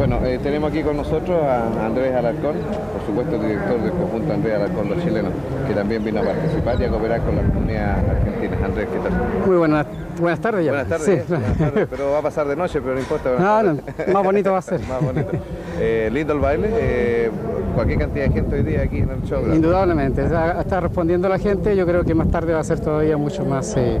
Bueno, eh, tenemos aquí con nosotros a Andrés Alarcón, por supuesto director del conjunto Andrés Alarcón Los Chilenos, que también vino a participar y a cooperar con la comunidad argentina. Andrés, ¿qué tal? Muy buenas, buenas tardes ya. Buenas tardes, Sí. ¿eh? Buenas tardes, pero va a pasar de noche, pero no importa. No, no, más bonito va a ser. Más bonito. Eh, lindo el baile, eh, cualquier cantidad de gente hoy día aquí en el show. ¿verdad? Indudablemente, está, está respondiendo la gente, yo creo que más tarde va a ser todavía mucho más... eh,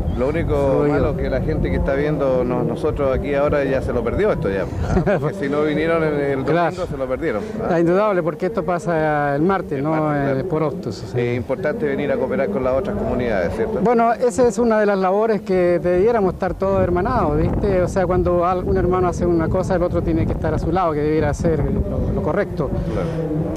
Lo único Fluido. malo que la gente que está viendo nos- nosotros aquí ahora ya se lo perdió esto ya. ¿ah? Porque si no vinieron en el domingo Claro. se lo perdieron. ¿ah? indudable, porque esto pasa el martes, no martes, eh, claro. por Optus. sí. Es importante venir a cooperar con las otras comunidades, ¿cierto? Bueno, esa es una de las labores que debiéramos estar todos hermanados, ¿viste? O sea, cuando un hermano hace una cosa, el otro tiene que estar a su lado, que debiera ser lo, lo correcto. Claro.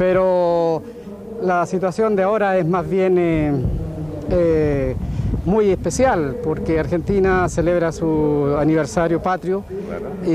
Pero la situación de ahora es más bien eh, eh, muy especial, porque Argentina celebra su aniversario patrio y,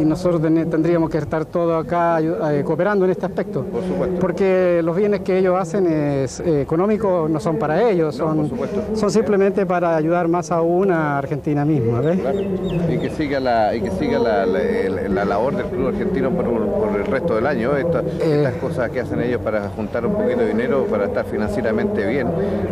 y nosotros ten- tendríamos que estar todos acá eh, cooperando en este aspecto. Por supuesto. Porque los bienes que ellos hacen es, eh, económicos no son para ellos, No, son, son simplemente para ayudar más aún a Argentina misma. ¿ves? Claro. Y que siga la, y que siga la, la- labor del club argentino por, por el resto del año. Esta- Eh. Estas cosas que hacen ellos para juntar un poquito de dinero, para estar financieramente bien,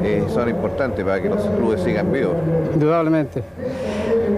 eh, son importantes para que los clubes sigan vivos. Indudablemente.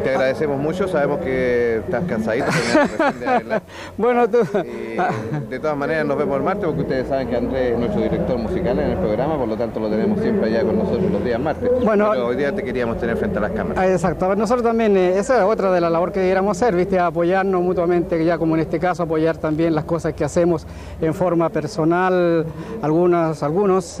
Te agradecemos mucho, sabemos que estás cansadito. de. Bueno, tú- Y de todas maneras nos vemos el martes porque ustedes saben que Andrés es nuestro director musical en el programa, por lo tanto lo tenemos siempre allá con nosotros los días martes. Bueno, Pero hoy día te queríamos tener frente a las cámaras. Ah, Exacto, A ver, nosotros también, eh, esa es otra de las labores que debiéramos hacer, ¿viste? apoyarnos mutuamente, ya como en este caso, apoyar también las cosas que hacemos en forma personal, algunas, algunos,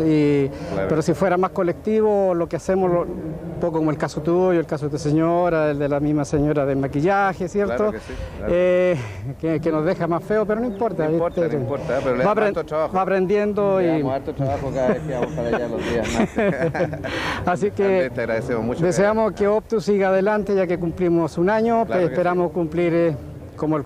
y- Claro. pero si fuera más colectivo, lo que hacemos, un poco como el caso tuyo, el caso de tu señora, el de la misma señora del maquillaje, ¿cierto? Claro que sí, claro. Eh, que, que nos deja más feo, pero no importa. No importa, ¿viste? no importa, pero le va, harto trabajo. va aprendiendo Le y... harto trabajo cada vez que vamos para allá los días martes. Así que... Andrés, te agradecemos mucho. Deseamos que Optus siga adelante ya que cumplimos un año, Claro pues, esperamos cumplir eh, como el,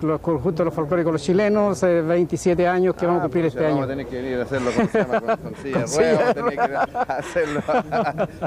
los conjunto de los folclóricos los chilenos, eh, 27 años que vamos a Ah, cumplir pues, este Vamos a año. tener que venir a hacerlo con, con, con silla Con silla vamos a tener que hacerlo.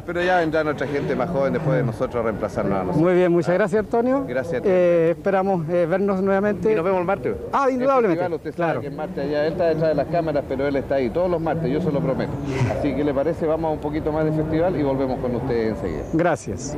Pero ya vendrá nuestra gente más joven después de nosotros a reemplazarnos a nosotros. Muy bien, muchas gracias Antonio. Gracias a ti. Eh, esperamos eh, vernos nuevamente. Y nos vemos el martes. Ah, indudablemente, El festival, usted claro. sabe que el martes allá, él está detrás de las cámaras, pero él está ahí todos los martes, yo se lo prometo. Así que le parece, vamos a un poquito más de festival y volvemos con usted enseguida. Gracias.